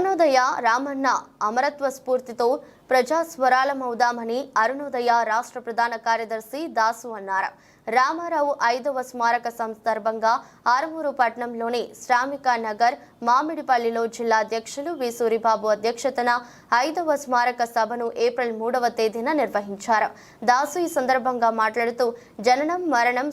అరుణోదయ రామన్న అమరత్వ స్ఫూర్తితో ప్రజాస్వరాలమవుదామని అరుణోదయ రాష్ట్ర ప్రధాన కార్యదర్శి దాసు అన్నారు. రామారావు ఐదవ స్మారక సందర్భంగా ఆరుమూరు పట్టణంలోని శ్రామిక నగర్ మామిడిపల్లిలో జిల్లా అధ్యక్షులు వి. సూరిబాబు అధ్యక్షతన ఐదవ స్మారక సభను ఏప్రిల్ మూడవ తేదీన నిర్వహించారు. దాసు ఈ సందర్భంగా మాట్లాడుతూ జననం మరణం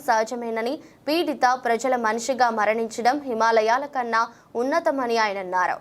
సహజమేనని పీడిత ప్రజల మనిషిగా మరణించడం హిమాలయాల కన్నా ఉన్నతమని ఆయన అన్నారు.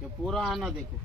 ये पूरा आना देखो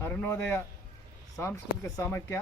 అరుణోదయ సాంస్కృతిక సమాఖ్య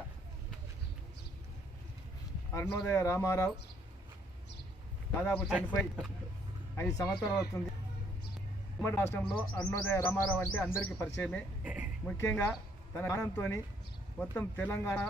అరుణోదయ రామారావు దాదాపు చనిపోయి ఐదు సంవత్సరాలు అవుతుంది ఉమ్మడి రాష్ట్రంలో అరుణోదయ రామారావు అంటే అందరికీ పరిచయమే ముఖ్యంగా తన గానంతో మొత్తం తెలంగాణ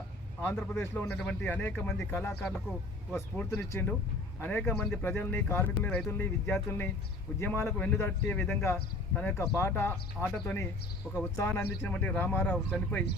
ఆంధ్రప్రదేశ్లో ఉన్నటువంటి అనేక మంది కళాకారులకు ఒక స్ఫూర్తినిచ్చిండు. అనేక మంది ప్రజల్ని కార్మికుల్ని రైతుల్ని విద్యార్థుల్ని ఉద్యమాలకు వెన్నుదట్టే విధంగా తన యొక్క పాట ఆటతోని ఒక ఉత్సాహాన్ని అందించినటువంటి రామారావు చనిపోయి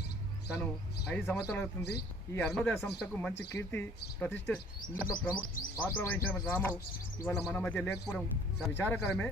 తను ఐదు సంవత్సరాలు అవుతుంది. ఈ అరుణోదయ సంస్థకు మంచి కీర్తి ప్రతిష్ట ఇందులో ప్రముఖ పాత్ర వహించిన రామావు ఇవాళ మన మధ్య లేకపోవడం విచారకరమే.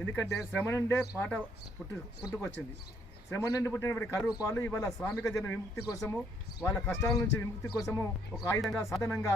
ఎందుకంటే శ్రమ నుండే పాట పుట్టు పుట్టుకొచ్చింది. శ్రమ నుండి పుట్టినటువంటి కళ ఇవాళ శ్రామిక జన విముక్తి కోసము వాళ్ళ కష్టాల నుంచి విముక్తి కోసము ఒక ఆయుధంగా సాధనంగా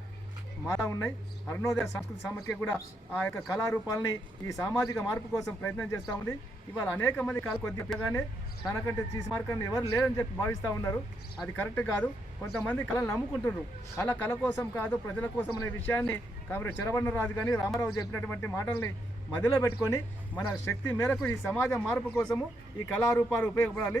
మారా ఉన్నాయి. అరుణోదయ సంస్కృతి సమాఖ్య కూడా ఆ యొక్క కళారూపాలని ఈ సామాజిక మార్పు కోసం ప్రయత్నం చేస్తూ ఉంది. ఇవాళ అనేక మంది కాలు కొద్దిగానే తనకంటే తీసి మార్కాన్ని ఎవరు లేరని చెప్పి భావిస్తూ ఉన్నారు. అది కరెక్ట్ కాదు. కొంతమంది కళలు నమ్ముకుంటున్నారు. కళ కళ కోసం కాదు ప్రజల కోసం అనే విషయాన్ని కాబట్టి చెరవన్న రాజు కానీ రామారావు చెప్పినటువంటి మాటల్ని మదిలో పెట్టుకొని మన శక్తి మేరకు ఈ సమాజ మార్పు కోసము ఈ కళారూపాలు ఉపయోగపడాలి.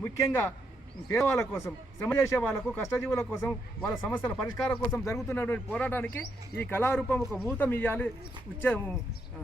ముఖ్యంగా పేదవాళ్ళ కోసం శ్రమ చేసే వాళ్ళకు కష్టజీవుల కోసం వాళ్ళ సమస్యల పరిష్కారం కోసం జరుగుతున్నటువంటి పోరాటానికి ఈ కళారూపం ఒక ఊతం ఇవ్వాలి ఉచ్చ ఆ,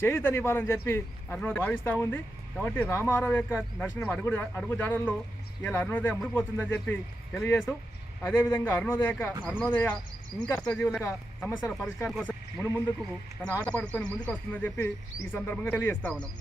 చేయుతనివ్వాలని చెప్పి అరుణోదయ భావిస్తూ ఉంది. కాబట్టి రామారావు యొక్క నర్సనం అడుగు అడుగు జాడల్లో ఇలా అరుణోదయ ముడిపోతుందని చెప్పి తెలియజేస్తూ అదేవిధంగా అరుణోదయ అరుణోదయ ఇంకా కష్టజీవుల సమస్యల పరిష్కారం కోసం మును ముందుకు తన ఆటపాటుతో ముందుకు వస్తుందని చెప్పి ఈ సందర్భంగా తెలియజేస్తా ఉన్నాం.